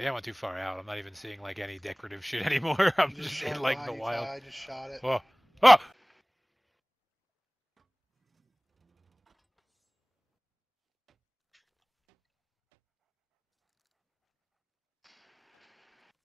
Yeah, I went too far out. I'm not even seeing like any decorative shit anymore. I'm You just shot in like the you wild. I just shot it. Whoa. Oh!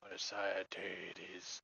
What a sad day it is.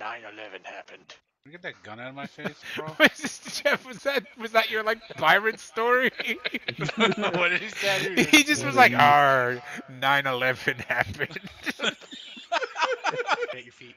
9-11 happened. Can you get that gun out of my face, bro? Was Jeff, was that was that your like pirate story? what did he say? he just was like, "Our 9/11 happened." At your feet.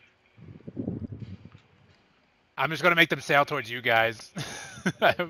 I'm just gonna make them sail towards you guys. Hold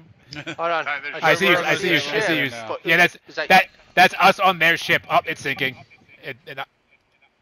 on. I see you. I see you. I see you. Yeah, that's that. That's us on their ship. Up, it's sinking. It, it,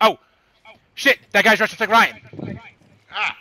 oh, shit! That guy's rushing like Ryan. Ah!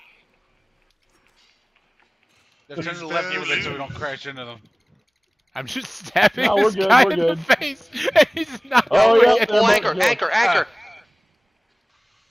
Just turn to the left a little bit so we don't crash into them. I'm just stabbing No, we're this good, guy in good. the face, and he's not. Oh, going yeah, in. Oh, anchor, good. anchor, anchor.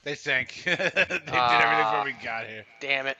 They sank. they did everything Ah. before we got here. Damn it.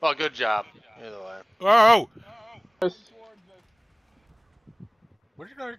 Well, good job. Either way. Whoa! Where did our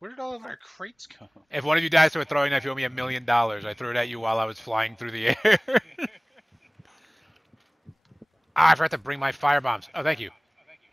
where did all of our crates go? If one of you dies to a throwing knife, you owe me a million dollars. I threw it at you while I was flying through the air. ah, I forgot to bring my fire bombs. Oh, thank you.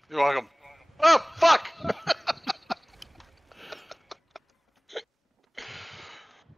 You're welcome. Oh, fuck!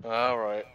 Alright.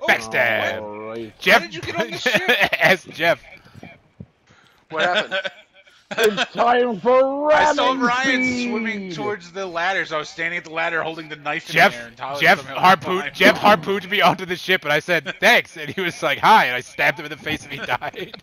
Backstab. Alright. Jeff. did you get on the ship? Ask Jeff. What happened? It's time for I saw Ryan speed. swimming towards the ladder, so I was standing at the ladder holding the knife in Jeff, the air. And Jeff harpoon. Jeff harpooned me onto the ship, and I said thanks, and he was like hi, and I stabbed him in the face, and he died.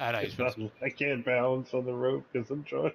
I know, It's not- I can't balance on the rope because I'm trying.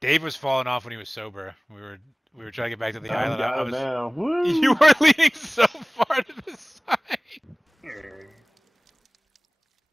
Dave was falling off when he was sober. We were we were trying to get back to the I'm island. I, I was, now. Woo. you were leaning so far to the side.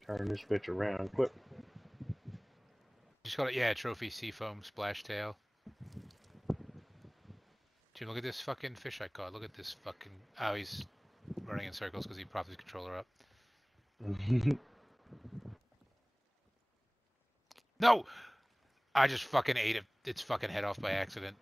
Turn this bitch around quick. Just call it yeah, trophy seafoam Splashtail. Jim, look at this fucking fish I caught. Look at this fucking. Oh, he's running in circles because he propped his controller up. No, I just fucking ate it. Its fucking head off by accident.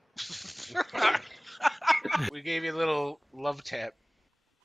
we gave you a little love tap.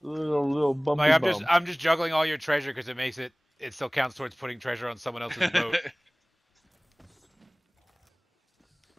little little bumpy Like I'm bump. just I'm just juggling all your treasure because it makes it it still counts towards putting treasure on someone else's boat.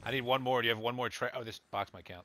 I need one more. Do you have one more tre- Oh, this box might count.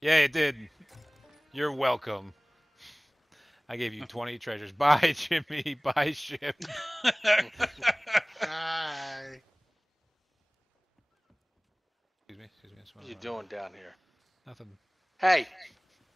Yeah, it did. You're welcome. I gave you 20 treasures. Bye, Jimmy. Bye, ship. Hi. Excuse me. Excuse me. I just What are you doing down here? Nothing. Hey!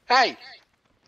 Hey!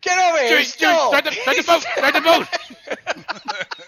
Get over here! Jimmy, he's Jimmy, start the, start the boat. Start the boat.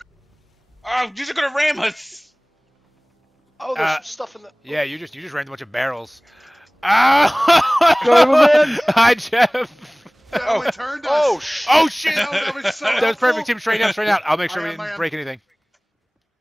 oh, these are gonna ram us. Oh, there's Uh, some stuff in the. Yeah, you just you just ran a bunch of barrels. Ah! Go ahead. Hi, Jeff. Oh, it turned us. Oh, sh! Oh shit! Hell, that was so That was perfect. helpful. Team straight down, straight out. I'll make sure I we am, didn't am. break anything.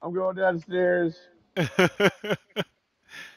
I'm going downstairs. now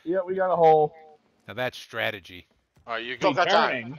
Yeah, we got a hole. Now that's strategy. Alright, you still got time.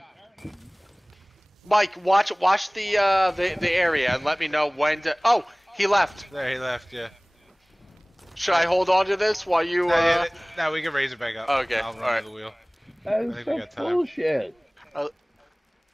Mike, watch watch the uh the, the area and let me know when to. Oh, he left. There, he left. Yeah. Should I hold on to this while you? No, Uh... th- no, we can raise it back up. Okay, I'll run alright. the wheel. That I is think we got time. bullshit.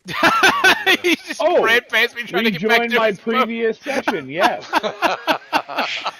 he just Oh, ran past me trying to get back to my his boat. previous session. Yes.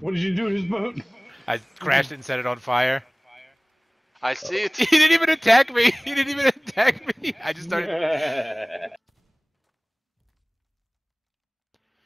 What did you do to his boat? I crashed it and set it on fire. I see it. He didn't even attack me. He didn't even attack me. I just started.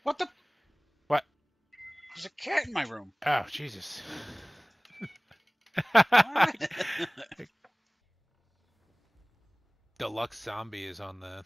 What the? What? There's a cat in my room. Oh Jesus. What? Deluxe zombie is on the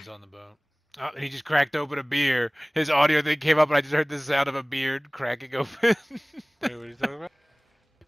is on the boat. Oh, and he just cracked open a beer. His audio thing came up, and I just heard the sound of a beard cracking open. Wait, what are you talking about?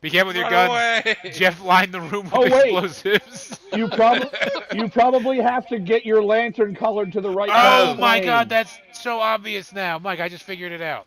Be careful with your Run guns. away! Jeff lined the room oh, with Oh, wait. explosives. You probably you probably have to get your lantern colored to the right. Oh my frame. God, that's so obvious now, Mike. I just figured it out.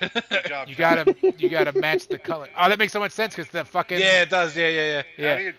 Good job. You gotta, you gotta match the color. Oh, that makes so much sense because the fucking Yeah, it does. Yeah, yeah, yeah. How do yeah.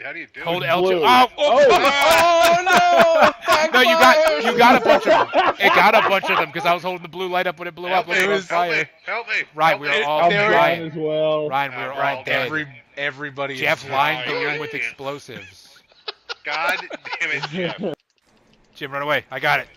You, how do you do Hold it? L2. Blue. Ah, oh, Oh, Oh no! no, you got, you got a bunch of them. It got a bunch of them because I was holding the blue light up when it blew Help up when me, it was on help me, fire. help me. Right, help we me. were all I'm They were- trying Ryan. as well. Ryan, we were all we're all dead. Every Everybody. is Jeff lined the Oh, room with explosives. God damn it, Jeff. Jim, run away. I got it.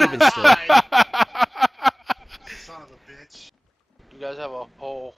Even still. Son of a bitch. You guys have a hole.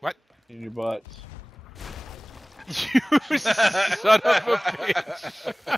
What? In your butts. You son of a bitch.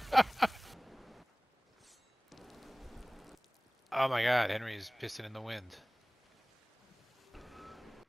oh my god, Henry's pissing in the wind.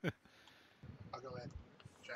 I'll go ahead.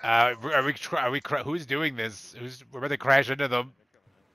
Uh, are we? Try, are we? Cra- who's doing this? Who's? We're about to crash into them.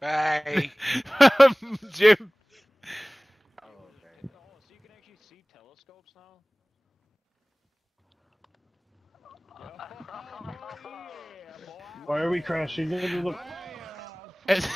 Bye. Jim. Oh, okay. Oh, so you can actually see telescopes now? Why are we crashing into the?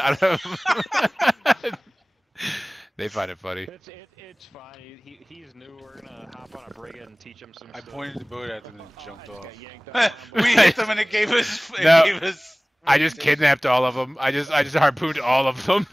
I don't know. they find it funny. It's it, it's fine. He, he he's new. We're gonna hop on a brigade and teach him some I stuff. pointed the boat at him and Oh, jumped I off. got yanked out of we hit them and it gave us. It No. gave us. I just kidnapped all of them. I just I just harpooned all of them.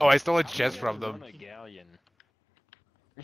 Oh, I stole a chest from them. a galleon.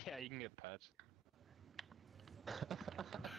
Yeah, you can get pets.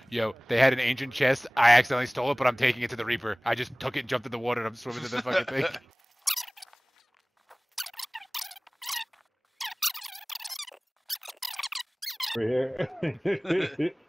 Yo, they had an ancient chest. I accidentally stole it, but I'm taking it to the Reaper. I just took it, and jumped in the water, and I'm swimming to the fucking thing. Over here.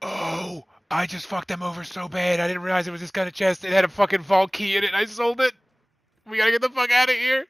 Oh, I just fucked them over so bad. I didn't realize it was this kind of chest. It had a fucking vault key in it. and I sold it. We gotta get the fuck out of here.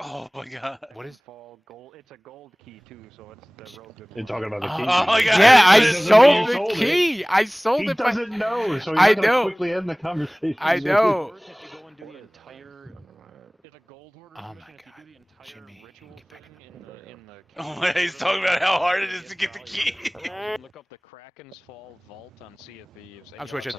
Oh my god. What is? Fall gold. It's a gold key too, so it's the real good. You're one. talking about the Oh, key. Oh my god. Yeah, I It doesn't mean sold the sold it. key. I sold He it. by- doesn't know, so he's I not gonna know. quickly end the conversation. I know. First, if you go and do the entire, it's a gold hoarder Oh my God, the entire Jimmy, ritual get back thing in the in the. Oh cave, my, he's talking about how hard it is to get the key. Look up the Kraken's Fall vault on Sea of Thieves. I'm switching. To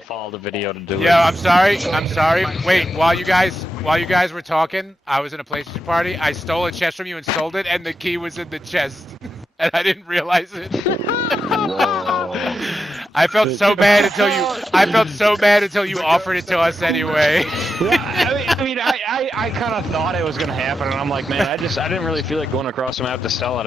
follow the video to do it. Yeah, I'm sorry. I'm sorry. Wait, while you guys while you guys were talking, I was in a PlayStation party. I stole a chest from you and sold it, and the key was in the chest, and I didn't realize it. I felt so bad until you. I felt so bad until you offered it to us anyway. I mean, I, mean, I, I, I kind of thought it was gonna happen, and I'm like, man, I just, I didn't really feel like going across them. I have to sell it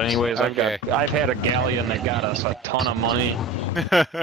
anyways. I've got, I've had a galleon that got us a ton of money.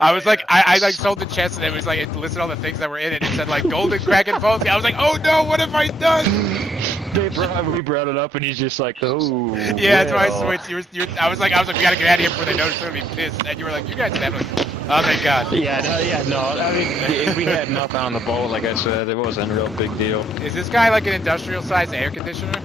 I was like, I, I like sold the chest, and it was like it listed all the things that were in it. It said like golden kraken phones. I was like, oh no, what have I done? They brought, we brought it up, and he's just like, oh. Yeah, that's why I switched. You were, you were, I was like, I was like, we gotta get out of here before they notice they're gonna be pissed. And you were like, you guys have like, oh thank God. Yeah, no, yeah, no. I mean, we had nothing on the boat, like I said. It wasn't a real big deal. Is this guy like an industrial sized air conditioner?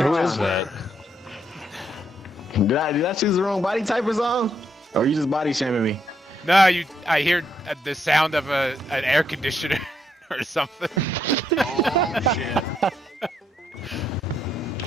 Who is that? Did I, did I choose the wrong body type or something? Or you just body shaming me? No, you. I hear uh, the sound of a an air conditioner or something. Oh shit.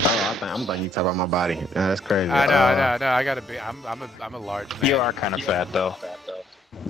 Oh, I think, I'm thinking you talk about my body. Yeah, that's crazy. I know, uh, I know, I know. I gotta be. I'm, I'm a, I'm a large man. You are kind of fat, though.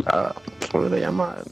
Uh, really, I'm not.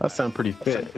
That sound pretty fit.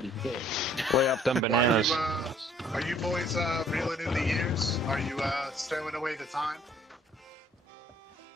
Way up them Are bananas. you, uh, are you boys uh, reeling in the years? Are you uh, stowing away the time?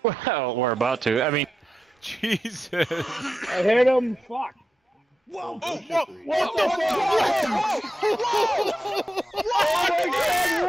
Well, we're about to. I mean, Jesus. I hit him. Fuck. Whoa! Oh, whoa, What the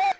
fuck?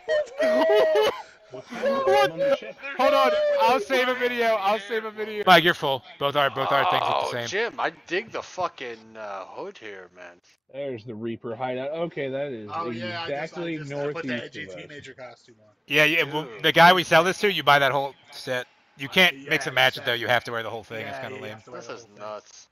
Hold on. I'll save a video. I'll save a video. Mike, you're full. Both our both our things look Oh, the same. Jim, I dig the fucking uh, hood here, man. There's the Reaper hideout. Okay, that is Oh yeah, I just, I exactly just I put the northeast edgy of us. teenager costume on. Yeah, yeah. Well, the guy we sell this to, you buy that whole set. You can't Yeah, mix and match it though. You have to wear the whole thing. it's kind of you lame. have to wear This is thing. nuts.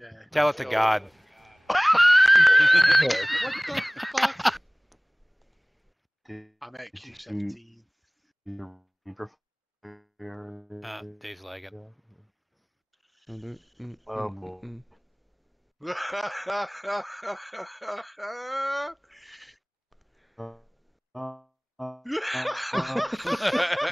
Yeah. Tell it to God. What the fuck? I'm at Q17. Uh, Dave's lagging. Oh, boy.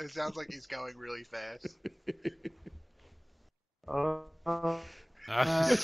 it sounds like he's going really fast. Uh,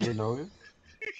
You know it?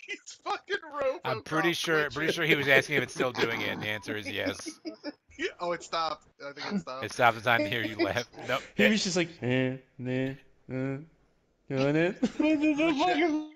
he's fucking robo. I'm pretty sure. Pretty sure he was asking if it's still doing it, and the answer is yes. Oh, it stopped. I think it stopped. It stopped the time to hear you laugh. Nope. He was just like, eh, nah, uh, doing it.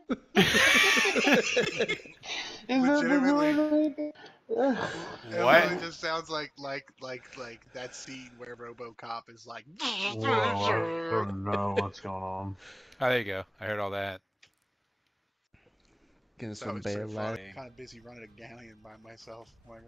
Legitimately. It What? really just sounds like like like like that scene where RoboCop is like. Whoa, I don't know what's going on. Oh, there you go. I heard all that. Getting That some was so bad funny. light. Kind of busy running a galleon by myself. Oh my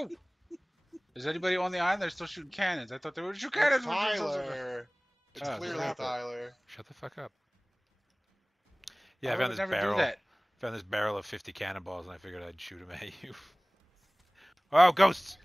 god. Is anybody on the island? They're still shooting cannons. I thought they were shooting cannons. when themselves over. Tyler. It's Oh, clearly. Tyler. Shut the fuck up. Yeah, I, I found would this never barrel. do that. Found this barrel of 50 cannonballs, and I figured I'd shoot them at you. Oh, ghosts!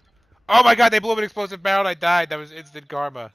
Oh my god, they blew up an explosive barrel and I died. That was instant karma.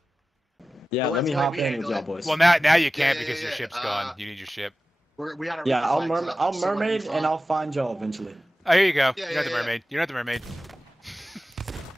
Yeah, Well, let me hop we in handle with y'all boys. Well, now now you can't yeah, because yeah, your yeah. ship's Uh, gone. You need your ship. We're, we gotta. yeah, I'll reflag mermaid, I'll so when we mermaid, and I'll find y'all eventually. Oh, here you go. Yeah, You're not the yeah. mermaid. You're not the mermaid.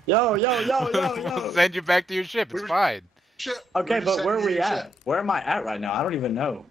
Yo, yo, yo, yo, we'll yo. send you back to your ship. We It's were- fine. Shit, Okay, we're but where are we at? shit. Where am I at right now? I don't even know.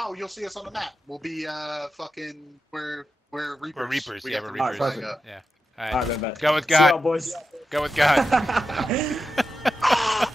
Oh, you'll see us on the map. We'll be uh fucking we're we're Reapers. We're Reapers. We yeah, we're Reapers. Alright. Yeah. All right. All right, bet, bet. Go with See y'all, God. boys. Go with God.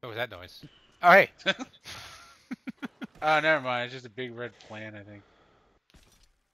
what was that noise? Oh, hey. Oh, never mind. It's just a big red plan, I think.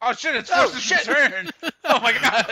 Oh shit! It's Oh, forced us shit. to turn. Oh my god!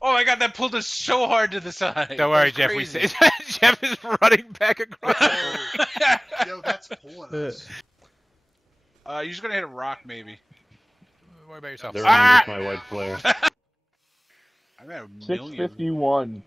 Oh my god! That pulled us so hard to the side. Don't worry, That's Jeff. We crazy. Say Jeff is running back across. Yo, that's pulling us. uh, you're just gonna hit a rock, maybe. Don't worry about yourself. They're Ah! underneath my white flare. I'm at a Six million. fifty one.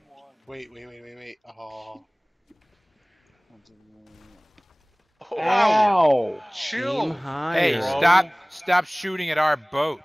Wait, wait, wait, wait, wait. Oh. Ow! Chill. Hey, bro. stop! Stop shooting at our boat.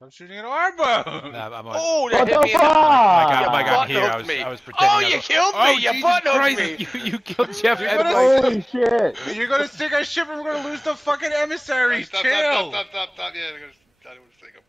I'm shooting at our boat. No, I'm on. Oh, that What hit the me. in the- Oh my god! fuck? Oh my god! Here, I was, me. I was pretending. Oh, you was- killed me! Oh, you Jesus butt hooked Christ, me! You, you killed Jeff You're gonna- Holy shit! You're gonna sink our ship and we're gonna lose the fucking emissaries. Stop, Chill. stop, stop, stop, stop. Yeah, they're gonna, I don't want to think of.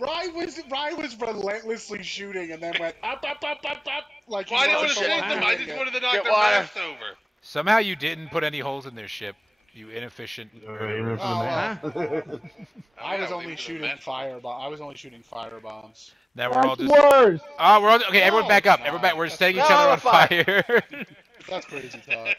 Ryan was Ryan was relentlessly shooting and then went up, up, up, up, up. Like Why do you wasn't wanna shoot them? I just wanted to knock Get their water. mast over. Somehow you didn't put any holes in their ship. You inefficient. Aiming for the Oh, map. I was only shooting firebomb. I was only shooting fire bombs. Now we're all That's just. worse. Oh, we're all okay. Everyone oh, back up. it's Everyone not. back. We're setting each other on fire. fire. That's crazy talk.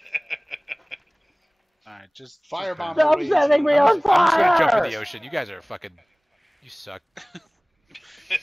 Alright, just Firebomb. Stop away. setting me on I'm just gonna jump in the ocean. You guys are fucking. You suck.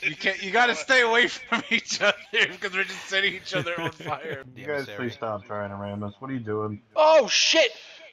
You can't. You gotta stay away from each other because we're just setting each other on fire. You guys please stop trying to ram us. What are you doing? Oh shit!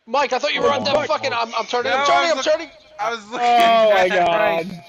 Mike, I thought you were on Oh, that fucking. I'm, I'm turning. No, I'm turning. I'm look- turning. I was oh, looking. Oh my back. god!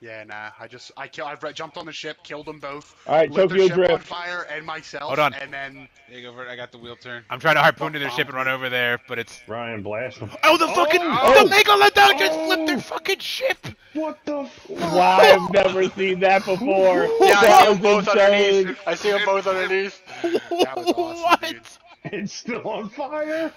Yeah, nah. I just I kill. I re- jumped on the ship, killed them both. All right, lit the Tokyo ship on Drift. fire and myself. Hold on. And then There you go, Vert. I got the wheel turn. I'm trying to harpoon to their ship and run over there, but it's. Ryan, blast them. Oh, the fucking Oh! the oh. Megalodon just oh. flipped their fucking ship. What the? Wow, I've never seen that before. Yeah, I that see them both insane. underneath. I see them both underneath. that was awesome, what? dude. It's still on fire.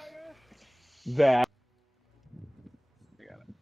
That. I got it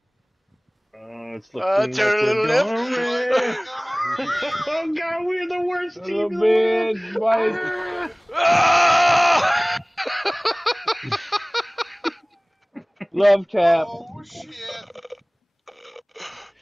uh, it's Uh, looking turn a like little left. oh god, we're the worst Son team. of a in the world. bitch, Mike. Ah! Love tap. Oh shit.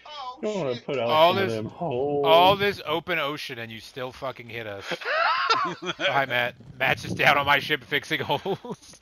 Oh I want to shit. put out All this- holes. All this open ocean and you still fucking hit us. Hi, Matt. Matt's just down on my ship fixing holes.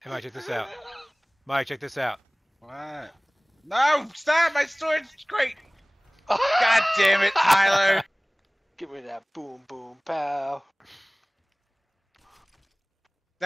Hey, Mike, check this out. Mike, check this out. What? No! Stop! My storage is great. God damn it, Tyler. Give me that boom boom pow.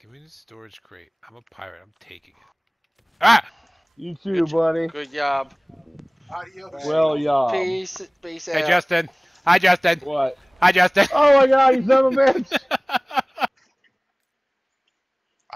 Give me the storage crate. I'm a pirate. I'm taking it. Ah! You too, buddy. Good job. Adios. Well, y'all. Peace. Peace Hey, out. Justin. Hi, Justin. What? Hi, Justin. Oh my god, you son of a bitch!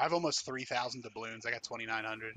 I have almost three thousand doubloons. I got twenty nine hundred.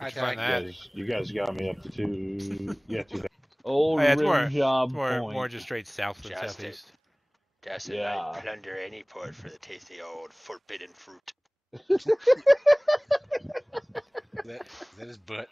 I Where'd you find that? guys, you guys got me up to two. Yeah, two. Old oh, oh, yeah, it's rim more- job More, point. more just straight south than Justin. southeast. Justin Yeah. might plunder any port for the tasty old forbidden fruit. Is that, is that butt?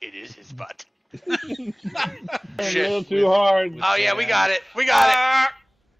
It is his butt. a Shit. little too hard. Oh yeah, we got it. We got it. Ah!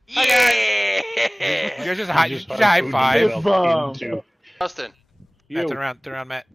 You Yeah. guys just high, You just just high harpooned five. yourself Bomb. into- Justin, You. Matt, turn around, turn around, Matt.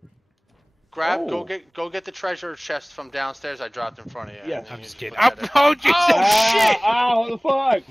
grab, go Oh. get, go get the treasure chest from downstairs. I dropped in front of you. Yeah. I'm just kidding. that Oh, in. oh, Jesus. Ah, Oh, what the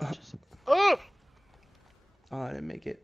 fuck? Oh! Oh, I didn't make it.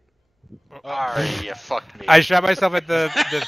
Alright, you fucked me. I shot myself at the. the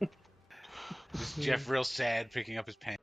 Jeff real sad picking up his pen.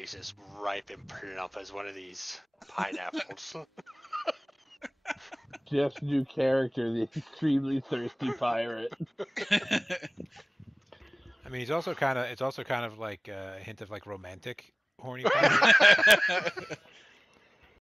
Your booty's as ripe and plump as one of these pineapples. Jeff's new character, the extremely thirsty pirate. I mean, he's also kind of. It's also kind of like uh, a hint of like romantic horny. pirate.